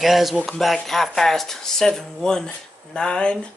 Alright guys, welcome back to Half Fast 719.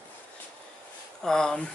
Um,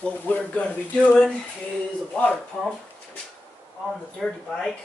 what we're going to be doing is a water pump on the dirty bike.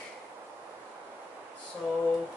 So,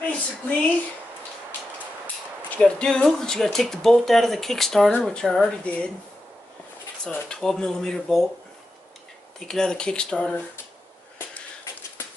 basically, what you got to do is you got to take the bolt out of the Kickstarter, which I already did. It's a 12 millimeter bolt. Take it out of the Kickstarter.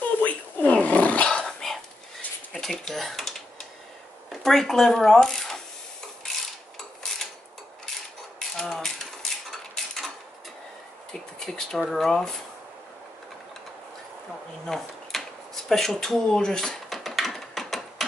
Oh wait. I take the brake lever off. Um, take the Kickstarter off. Don't need no special tool, just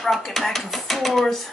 rock it back and forth,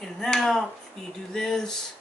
in and out. Maybe you do this.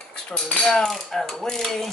Kickstarter out, out of the way.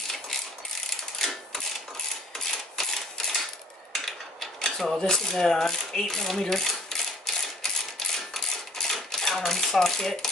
So this is a 8 millimeter Allen socket.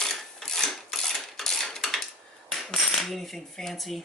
Doesn't be anything fancy.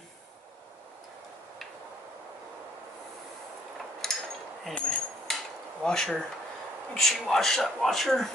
Anyway, washer. Make sure you wash that washer.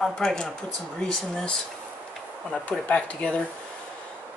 I'm probably gonna put some grease in this when I put it back together.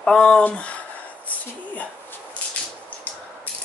Um, let's see.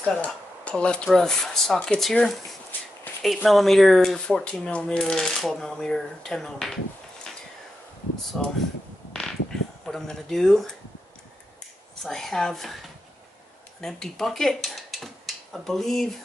Got a plethora of sockets here. 8 millimeter, 14 millimeter, 12 millimeter, 10 millimeter. So, what I'm going to do is I have an empty bucket. I believe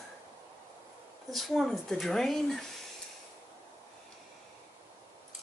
this one is the drain.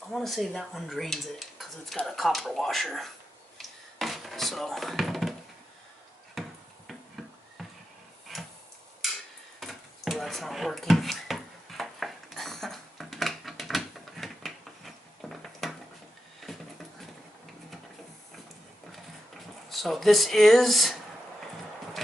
I want to say that one drains it because it's got a copper washer. So, so that's not working. So this is,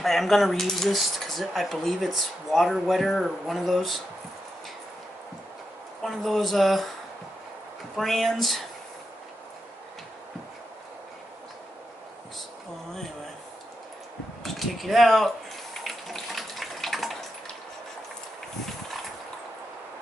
I am going to reuse this because I believe it's water wetter or one of those, one of those uh, brands. So anyway, just take it out.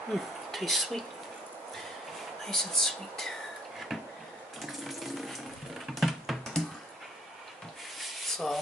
Hmm, tastes sweet. Nice and sweet. So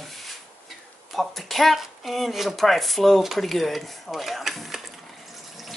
pop the cap and it'll probably flow pretty good. Oh yeah.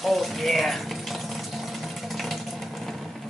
Oh yeah.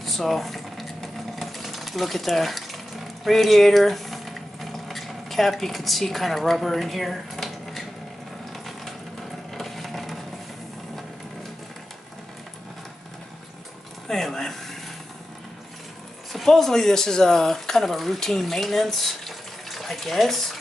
So look at the radiator cap. You can see kind of rubber in here. Anyway. Supposedly this is a kind of a routine maintenance, I guess.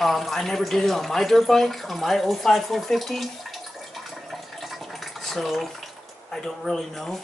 Um, I never did it on my dirt bike, on my 05 450. So, I don't really know.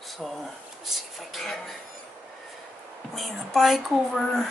So, let's see if I can lean the bike over.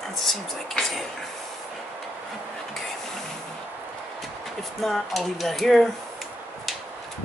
That seems like it's it. Okay. If not, I'll leave that here.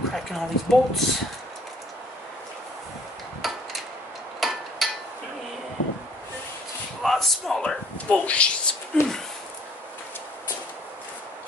Cracking all these bolts. a smaller oh, bullshits.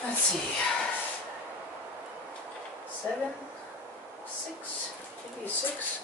Let's see. Seven, six, maybe six.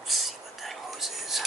Let's see what that hose is.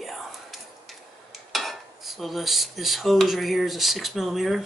Yeah. So this this hose right here is a six millimeter,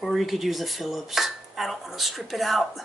or you could use the Phillips. I don't want to strip it out.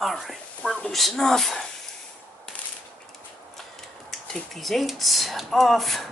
Alright, we're loose enough. Take these eights off.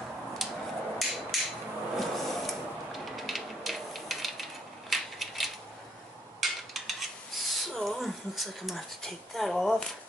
So, looks like I'm going to have to take that off,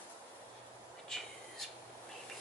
which is maybe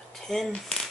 a 10.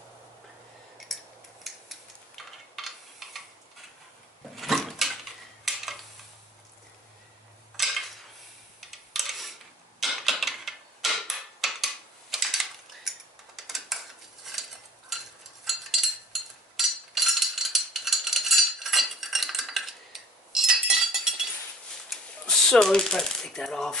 So we probably take that off.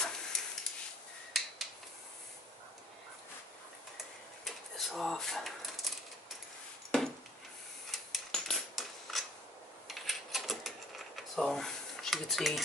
This off. So as you can see,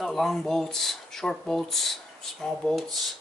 got long bolts, short bolts, small bolts,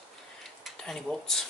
tiny bolts.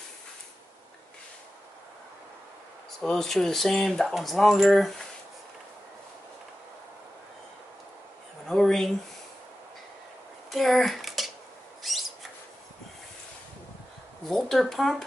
So those two are the same. That one's longer. have an O-ring there. Volter pump.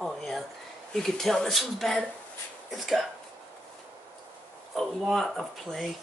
Oh yeah, you could tell this one's bad. It's got a lot of play.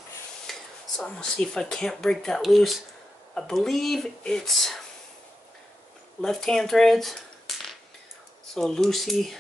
So I'm gonna see if I can't break that loose. I believe it's left hand threads. So Lucy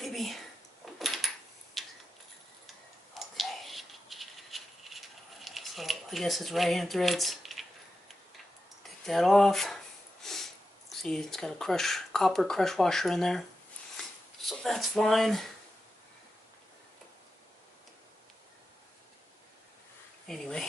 maybe okay. So I guess it's right hand threads. Take that off. See it's got a crush copper crush washer in there. So that's fine. Anyway,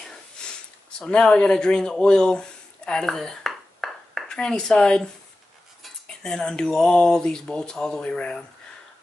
so now I gotta drain the oil out of the tranny side and then undo all these bolts all the way around.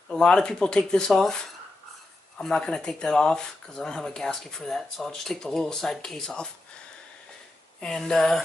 A lot of people take this off. I'm not going to take that off because I don't have a gasket for that. So I'll just take the whole side case off. And, uh,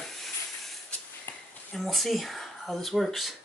and we'll see how this works.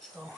So,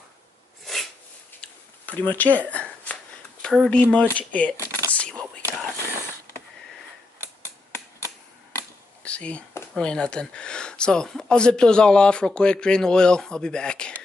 pretty much it. Pretty much it. Let's see what we got. See, really nothing. So I'll zip those all off real quick, drain the oil. I'll be back.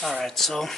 Alright, so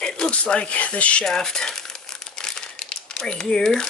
it looks like this shaft right here.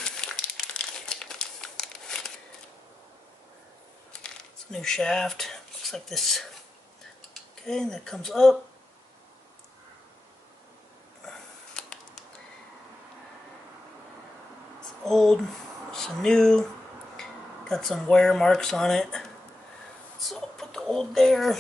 It's a new shaft. Looks like this. Okay that comes up. It's old it's new got some wear marks on it. So I'll put the old there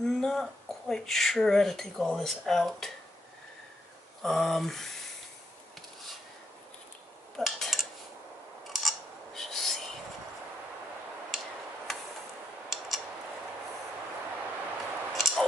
not quite sure how to take all this out. Um, but let's just see.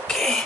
Okay.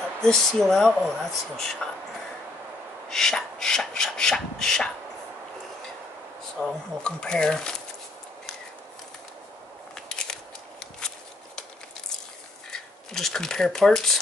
Got this seal out. Oh, that seal shot. Shot, shot, shot, shot, shot. So we'll compare We'll just compare parts.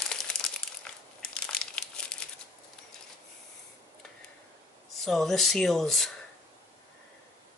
So this seal is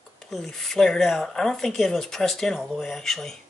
completely flared out. I don't think it was pressed in all the way actually.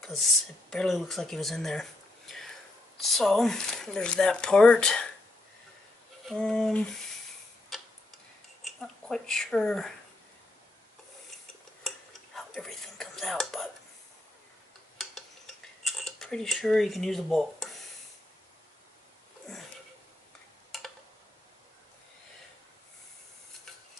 Because it barely looks like it was in there. So, there's that part. Um, not quite sure how everything comes out, but pretty sure you can use a bolt.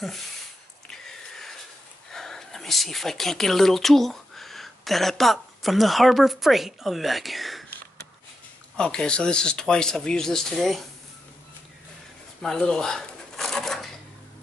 Let me see if I can't get a little tool that I bought from the Harbor Freight. I'll be back. Okay, so this is twice I've used this today. My little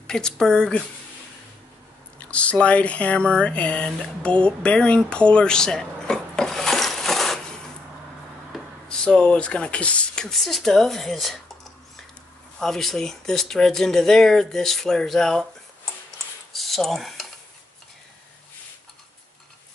Pittsburgh slide hammer and bearing puller set. So it's going to consist of is obviously this threads into there, this flares out. So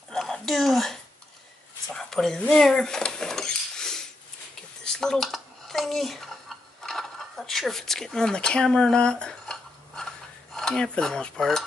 what I'm going to do is I'm going to put it in there, get this little thingy. Not sure if it's getting on the camera or not. Yeah, for the most part.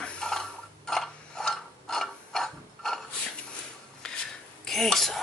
Okay, so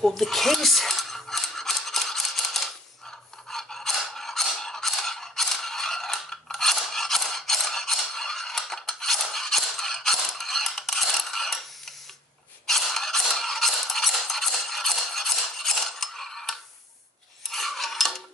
hold the case.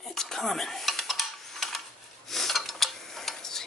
It's. Let's see.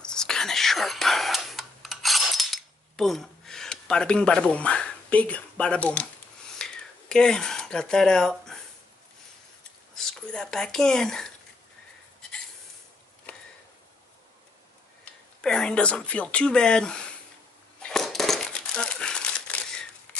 It's kind of sharp. Boom. Bada bing, bada boom. Big bada boom. Okay, got that out. Screw that back in. Bearing doesn't feel too bad. But,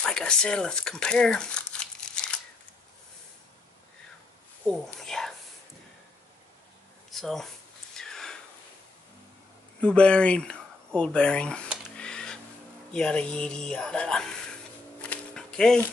like I said, let's compare. Oh, yeah. So, new bearing, old bearing, yada yada yada. Okay,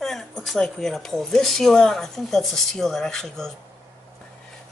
and it looks like we gotta pull this seal out. I think that's the seal that actually goes,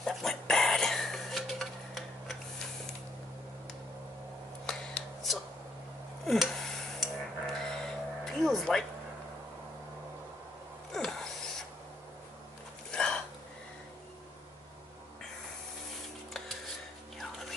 that went bad. So, mm, feels like Yeah, let me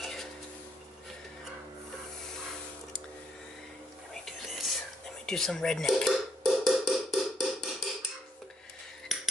let me do this. Let me do some redneck.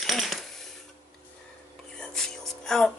Okay. Believe that seals out.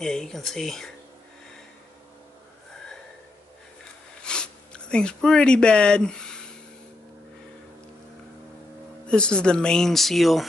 Yeah, you can see. I think it's pretty bad. This is the main seal.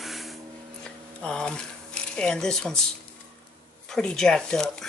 Um, and this one's pretty jacked up.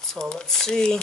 So let's see.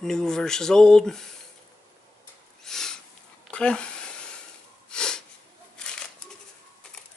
New versus old. Okay.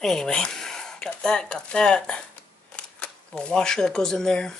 Anyway, got that, got that. Little washer that goes in there.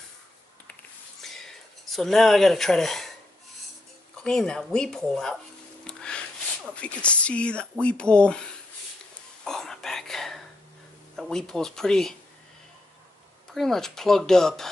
So now I gotta try to clean that weep hole out. If you can see that weep hole, oh my back, that weep hole is pretty, pretty much plugged up.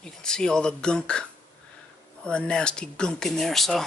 You can see all the gunk, all the nasty gunk in there. So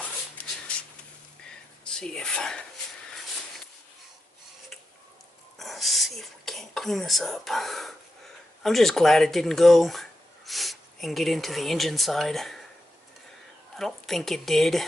see if, let's see if we can't clean this up. I'm just glad it didn't go and get into the engine side. I don't think it did.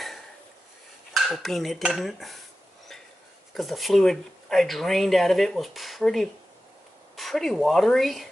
Hoping it didn't. Because the fluid I drained out of it was pretty pretty watery.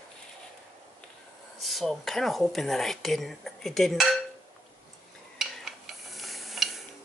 So I'm kind of hoping that I didn't it didn't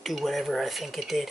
do whatever I think it did.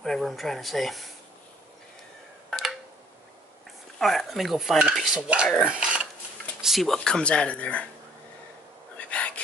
Whatever I'm trying to say alright let me go find a piece of wire see what comes out of there I'll be back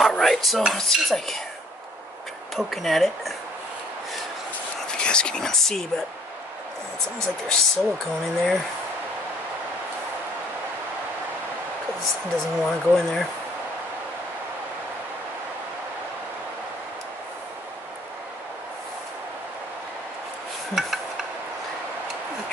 Alright, so it seems like poking at it. I don't know if you guys can even see, but it's almost like there's silicone in there. Because thing doesn't want to go in there.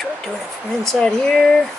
Try doing it from inside here.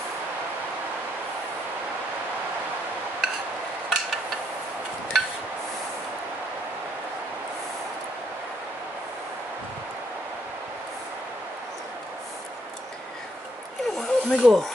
Let me go.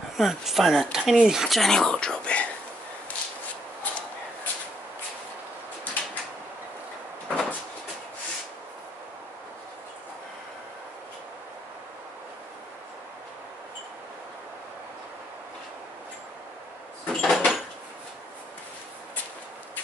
I'm gonna find a tiny, tiny little drill bit.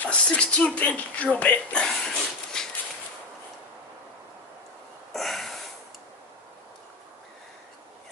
A 16th inch drill bit. Yeah,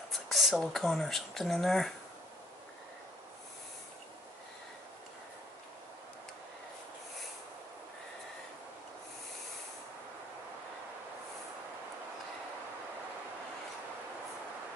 it's like silicone or something in there.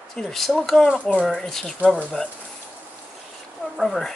It's either silicone or it's just rubber, but rubber.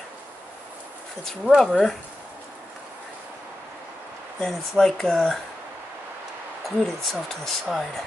If it's rubber, then it's like uh, glued itself to the side.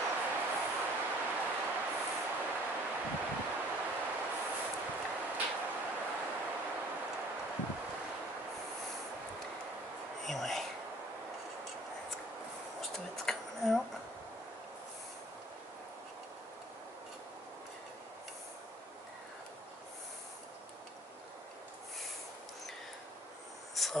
So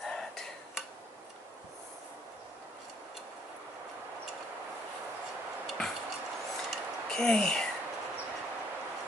that. Okay. Looks like we're through. Hope it goes all the way. Yeah. Hmm. I don't think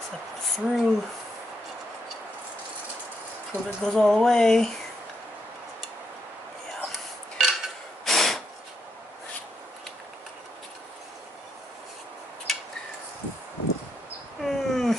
Hmm.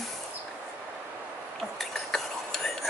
I don't think I got all of it.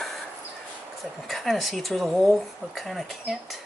'Cause I can kind of see through the hole, but kind of can't.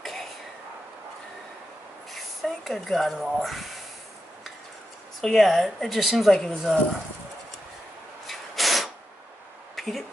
Okay. I got it all. So yeah, it- just seems like it was a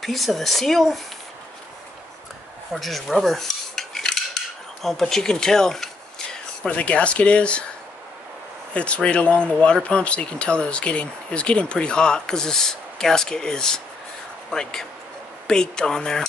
piece of the seal or just rubber. I but you can tell where the gasket is. It's right along the water pump, so you can tell that it was getting it was getting pretty hot because this gasket is like baked on there.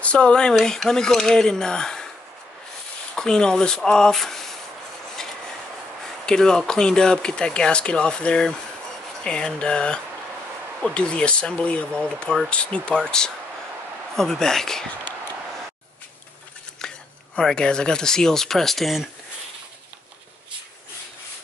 So anyway, let me go ahead and uh, clean all this off. Get it all cleaned up, get that gasket off of there, and uh, we'll do the assembly of all the parts, new parts. I'll be back. Alright guys, I got the seals pressed in.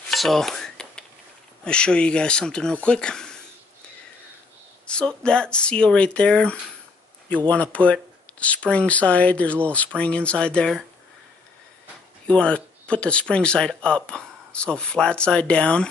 So, I'll show you guys something real quick. So that seal right there, you'll want to put spring side, there's a little spring inside there. You want to put the spring side up, so flat side down.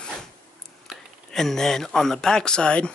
And then on the back side,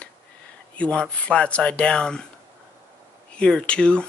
you want flat side down here too.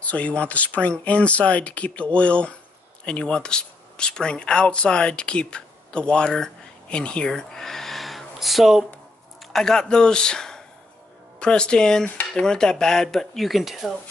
So you want the spring inside to keep the oil, and you want the spring outside to keep the water in here. So I got those pressed in. They weren't that bad, but you can tell.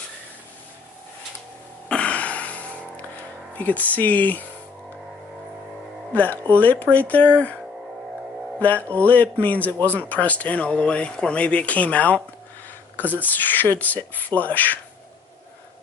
You can see that lip right there. That lip means it wasn't pressed in all the way, or maybe it came out because it should sit flush.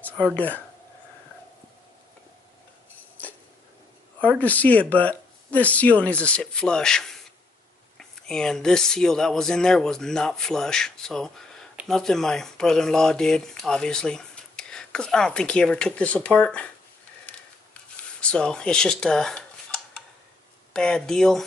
It's hard to hard to see it, but this seal needs to sit flush. And this seal that was in there was not flush. So nothing my brother-in-law did, obviously. Because I don't think he ever took this apart. So it's just a bad deal.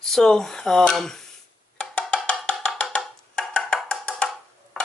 So, um,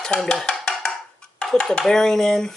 time to put the bearing in.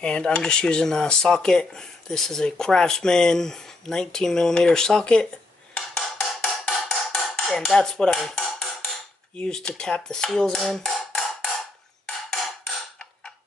And I'm just using a socket. This is a Craftsman 19 millimeter socket. And that's what I use to tap the seals in.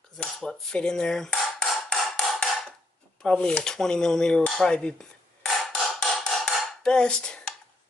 Because that's what fit in there. Probably a 20 millimeter would probably be best.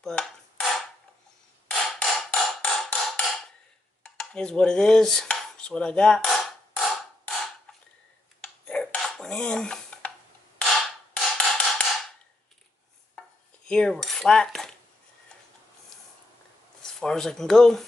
But is what it is. That's what I got. There went in. Here we're flat. As far as I can go.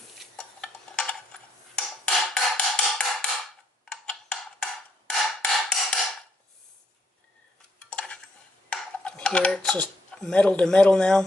Here it's just metal to metal now.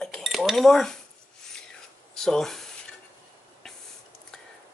I can't go anymore. So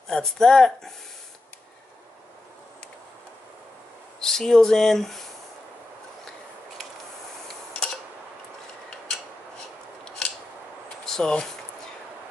that's that. Seals in. So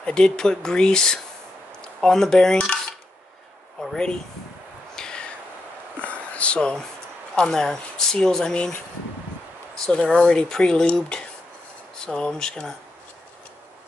I did put grease on the bearings already. So on the seals I mean. So they're already pre-lubed. So I'm just gonna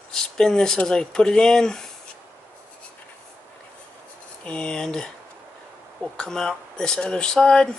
spin this as I put it in and we'll come out this other side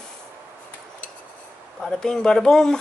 bada bing bada boom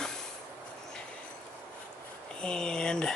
and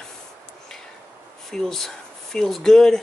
feels feels good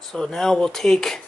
so now we'll take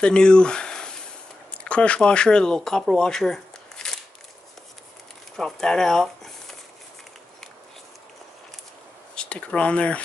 the new crush washer the little copper washer drop that out stick her on there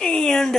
and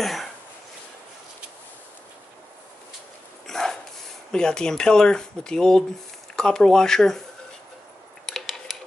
we got the impeller with the old copper washer.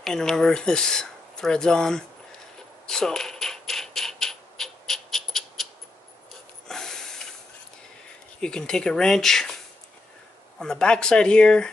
And remember, this thread's on. So, you can take a wrench on the back side here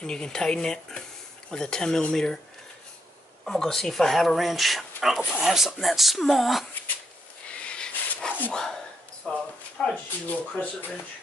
and you can tighten it with a 10 millimeter. I'm gonna go see if I have a wrench. I don't know if I have something that small. So I'll probably just use a little crescent wrench.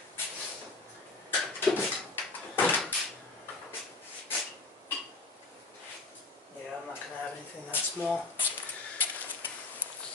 Yeah, I'm not gonna have anything that small.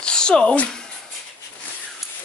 So,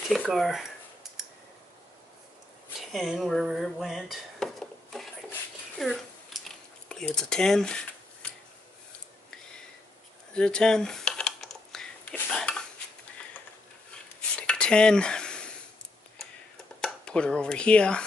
take our 10 wherever it went. Right here. I believe it's a 10. Is it a 10? Yep. Take a 10. Put her over here.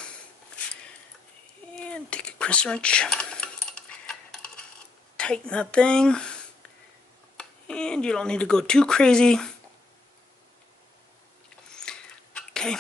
And take a Chris wrench. Tighten that thing. And you don't need to go too crazy. Okay.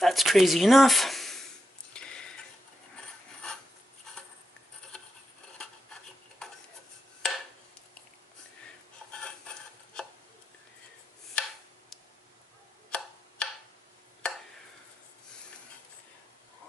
That's crazy enough.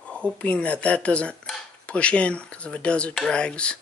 Hoping that that doesn't push in, because if it does, it drags,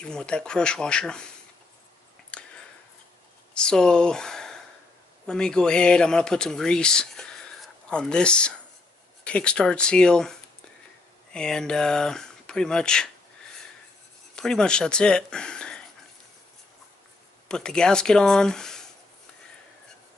even with that crush washer. So, let me go ahead, I'm to put some grease on this kickstart seal and uh, pretty much pretty much that's it. Put the gasket on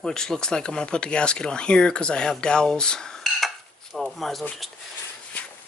which looks like I'm gonna put the gasket on here because I have dowels. So might as well just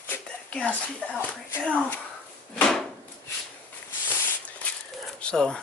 get that gasket out right now. So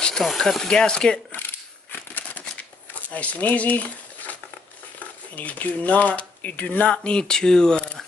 just don't cut the gasket nice and easy and you do not you do not need to uh,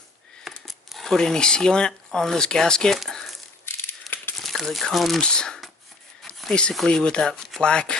put any sealant on this gasket. Because it comes basically with that black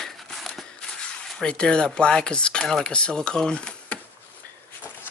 right there that black is kind of like a silicone.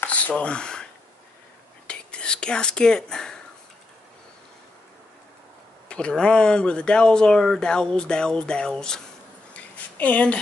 So take this gasket put her on where the dowels are dowels dowels dowels. And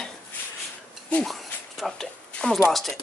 ooh, dropped it almost lost it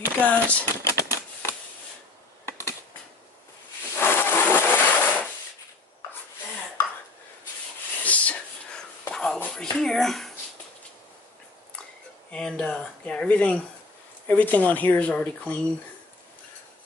you guys. Just crawl over here. And uh, yeah, everything everything on here is already clean.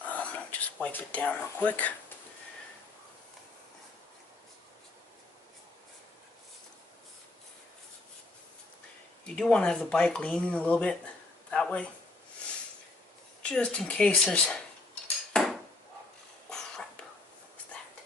Um, just wipe it down real quick. You do want to have the bike leaning a little bit that way just in case there's crap. That?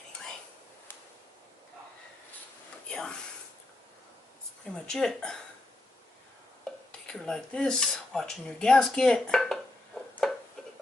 Anyway, yeah, that's pretty much it. Take her like this, watching your gasket,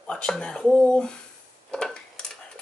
watching that hole.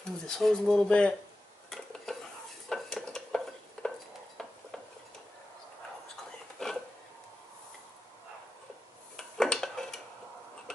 Move this hose a little bit.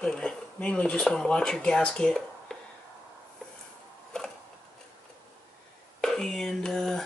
Anyway, mainly just want to watch your gasket. And uh,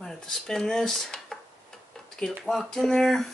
might have to spin this to get it locked in there.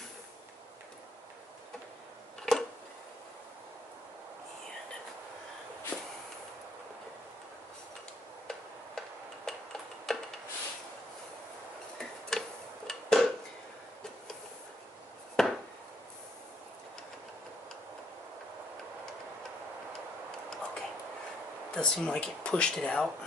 Seem like it pushed it out.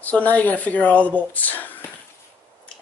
So now you got to figure out all the bolts.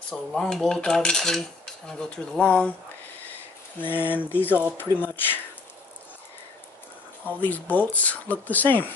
So long bolt obviously, it's to go through the long. And then these all pretty much, all these bolts look the same.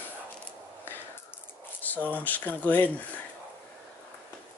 So I'm just to go ahead and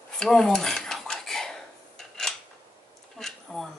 throw them all in real quick. That one,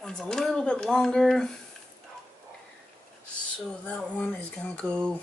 that one's a little bit longer. So that one is to go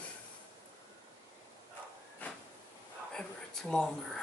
wherever it's longer.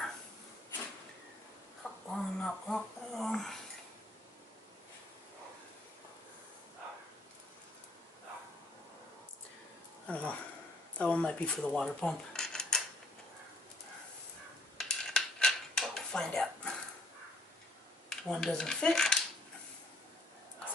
That long, not long. Um, I don't know. That one might be for the water pump. We'll find out. One doesn't fit.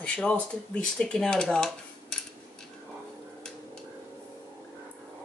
They should all sti be sticking out about.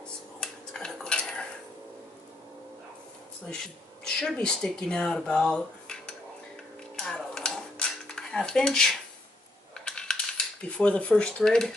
So it's gotta go there. They should should be sticking out about I don't know half inch before the first thread.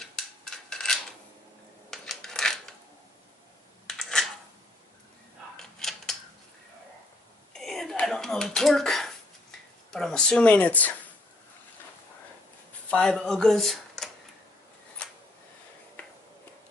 And I don't know the torque, but I'm assuming it's five UGAs.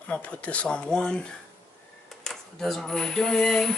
I'm gonna put this on one. So it doesn't really do anything.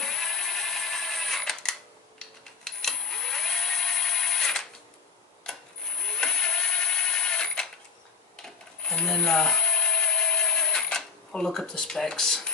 And then uh, I'll look up the specs.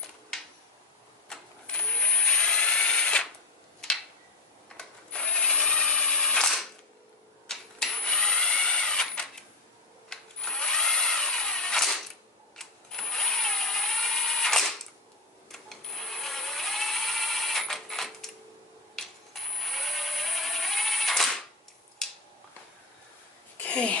Okay.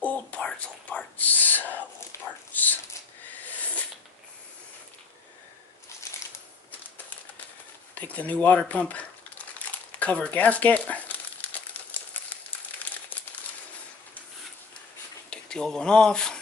Old parts, old parts, old parts. Take the new water pump cover gasket. Take the old one off.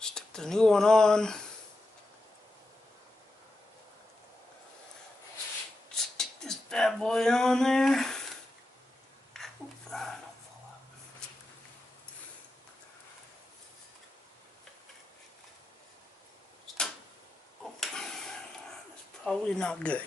Stick the new one on. Stick this bad boy on there. Oop, ah, don't fall out. That's probably not good.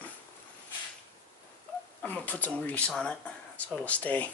I'm gonna put some grease on it so it'll stay.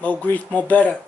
More grease, more better.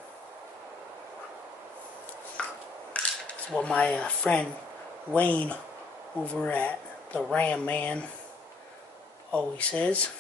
That's what my uh, friend Wayne over at the Ram Man always says.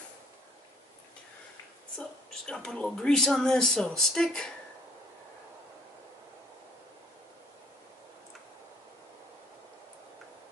So, just gonna put a little grease on this so it'll stick.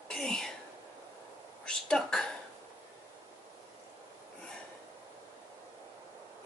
Okay, we're stuck.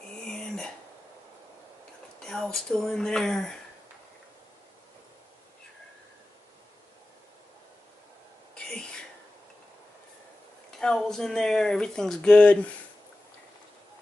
And got the dowel still in there. Okay, towel's in there, everything's good.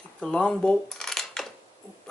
Take the long bolt. Oop.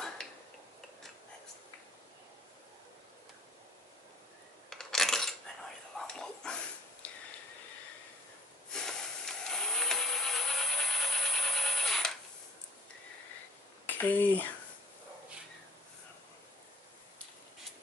Okay.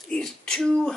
These two.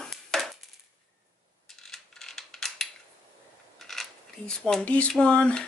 This one, this one.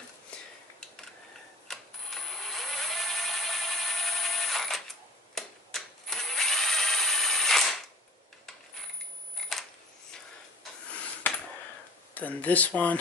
Then this one,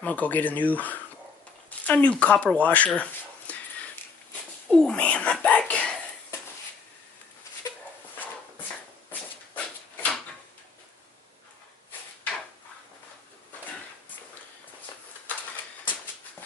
I'm gonna go get a new, a new copper washer. Oh man, my back.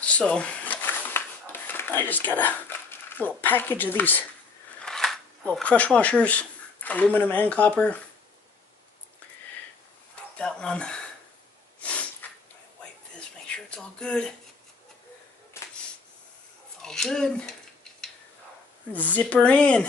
So, I just got a little package of these little crush washers, aluminum and copper. That one. Wipe this, make sure it's all good. It's all good. Zipper in.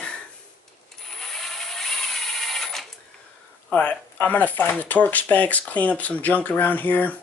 Alright, I'm going to find the torque specs, clean up some junk around here,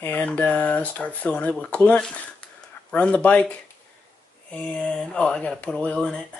and uh, start filling it with coolant. Run the bike, and oh, I got to put oil in it.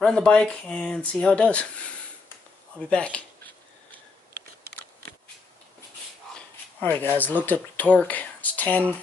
Run the bike and see how it does. I'll be back. Alright guys, looked up the torque. It's 10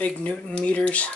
big newton meters.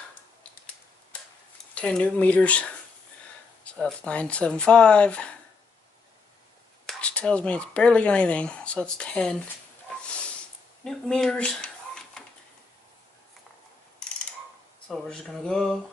10 newton meters. So that's 975. Which tells me it's barely got anything. So that's 10 newton meters. So we're just gonna go.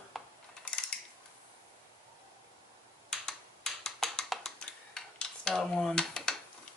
That one.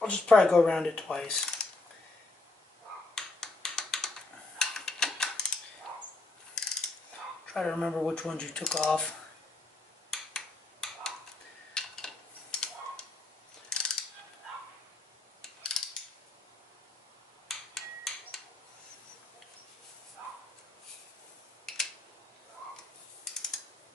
I'll just probably go around it twice. Try to remember which ones you took off.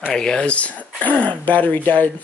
Alright guys, battery died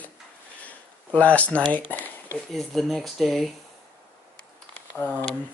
last night. It is the next day. Um,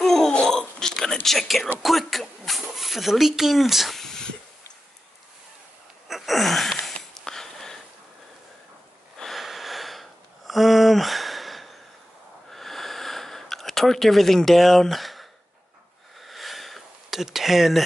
oh, just gonna check it real quick for the leakings. Um, I torqued everything down to 10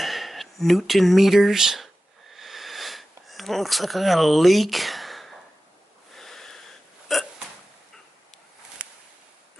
newton meters. It looks like I got a leak.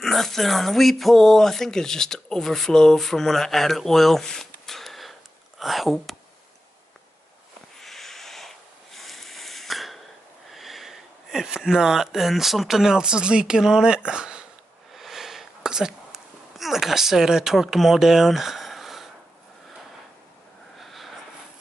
Nothing on the weep hole. I think it's just overflow from when I added oil. I hope. If not, then something else is leaking on it. Because I, like I said, I torqued them all down.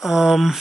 Um,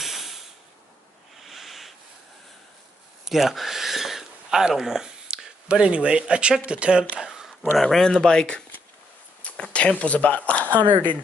yeah, I don't know. But anyway, I checked the temp when I ran the bike. Temp was about 100 and,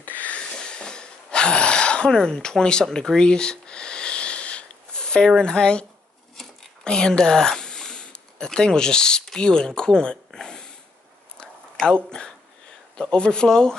120 something degrees Fahrenheit. And uh, the thing was just spewing coolant out the overflow.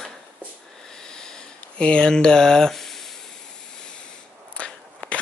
And uh,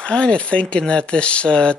kind of thinking that this uh,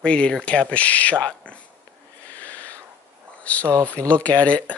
radiator cap is shot. So if you look at it,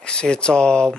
you see it's all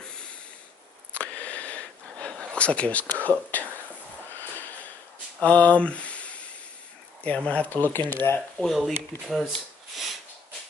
looks like it was cooked. Um, yeah, I'm gonna have to look into that oil leak because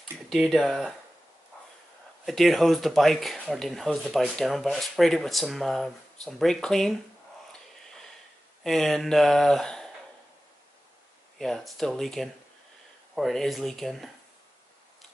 I did uh, I did hose the bike or didn't hose the bike down, but I sprayed it with some uh, some brake clean and. Uh, yeah, it's still leaking, or it is leaking.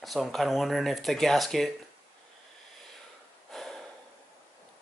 So I'm kind of wondering if the gasket,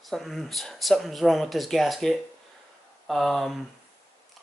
something's something's wrong with this gasket, um,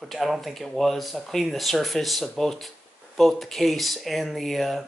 which I don't think it was. I cleaned the surface of both both the case and the uh,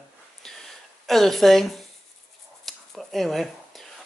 other thing. But anyway,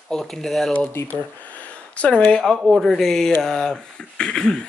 I'll look into that a little deeper. So anyway, I ordered a uh,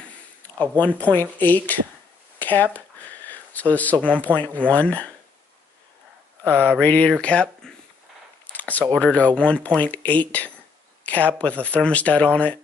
a 1.8 cap so this is a 1.1 uh, radiator cap. So I ordered a 1.8 cap with a thermostat on it.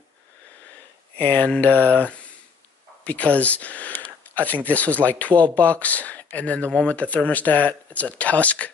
And uh, because I think this was like 12 bucks. And then the one with the thermostat, it's a Tusk,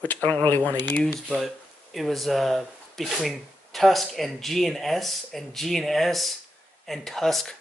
which I don't really want to use, but it was uh, between Tusk and G and S, and G and S and Tusk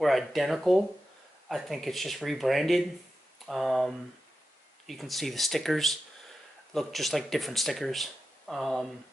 were identical. I think it's just rebranded. Um, you can see the stickers look just like different stickers, um,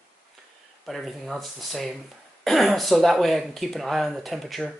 but everything else is the same. so that way I can keep an eye on the temperature.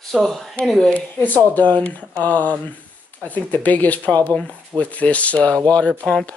So anyway, it's all done. Um, I think the biggest problem with this uh, water pump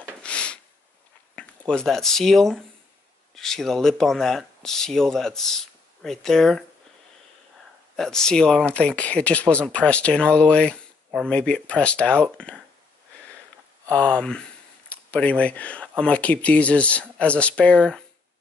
was that seal. You see the lip on that seal that's right there. That seal, I don't think it just wasn't pressed in all the way, or maybe it pressed out. Um, but anyway, I'm gonna keep these as as a spare.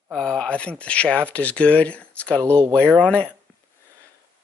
Uh, I think the shaft is good. It's got a little wear on it,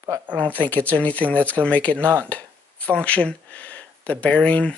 but I don't think it's anything that's gonna make it not function. The bearing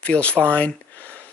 feels fine.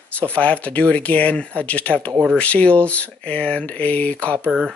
So if I have to do it again, I just have to order seals and a copper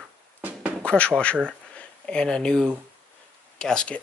crush washer and a new gasket.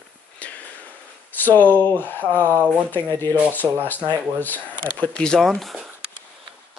So uh, one thing I did also last night was I put these on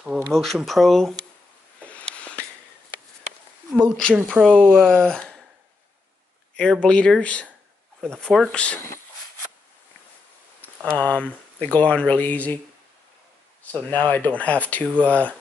the little Motion Pro Motion Pro uh, air bleeders for the forks. Um, they go on really easy. So now I don't have to uh,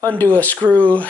undo a screw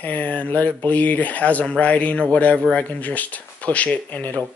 and let it bleed as I'm riding or whatever. I can just push it and it'll.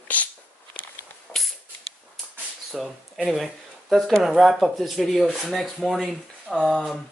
So anyway, that's gonna wrap up this video. It's the next morning. Um,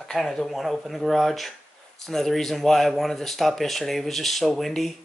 I kind of don't want to open the garage. It's another reason why I wanted to stop yesterday. It was just so windy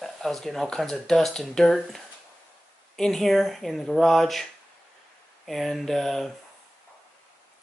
that I was getting all kinds of dust and dirt in here in the garage and uh,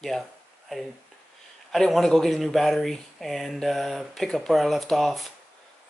yeah, I didn't. I didn't want to go get a new battery and uh, pick up where I left off,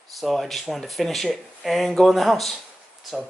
so I just wanted to finish it and go in the house. So,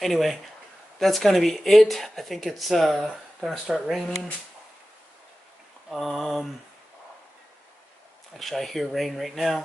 anyway, that's gonna be it. I think it's uh, gonna start raining. Um, actually, I hear rain right now.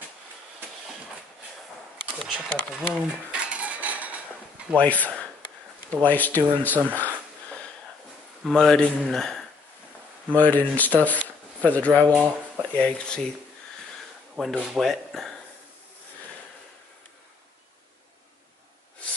Go check out the room. Wife, the wife's doing some mud and mud and stuff for the drywall. But yeah, you can see windows wet.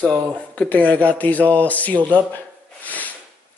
So good thing I got these all sealed up.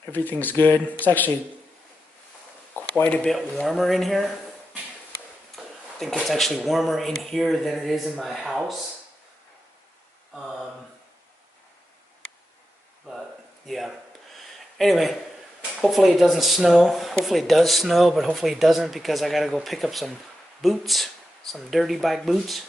Everything's good. It's actually quite a bit warmer in here. I think it's actually warmer in here than it is in my house. Um, but yeah. Anyway, Hopefully it doesn't snow. Hopefully it does snow, but hopefully it doesn't because I gotta go pick up some boots, some dirty bike boots.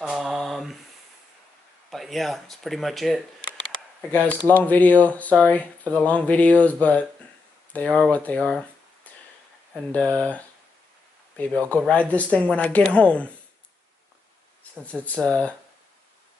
Um, but yeah, that's pretty much it. Alright guys, long video. Sorry for the long videos, but they are what they are. And uh, maybe I'll go ride this thing when I get home. Since it's uh,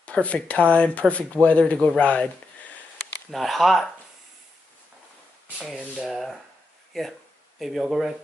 perfect time, perfect weather to go ride. Not hot, and uh, yeah, maybe I'll go ride.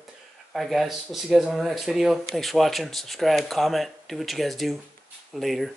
Alright guys, we'll see you guys on the next video. Thanks for watching. Subscribe, comment, do what you guys do. Later.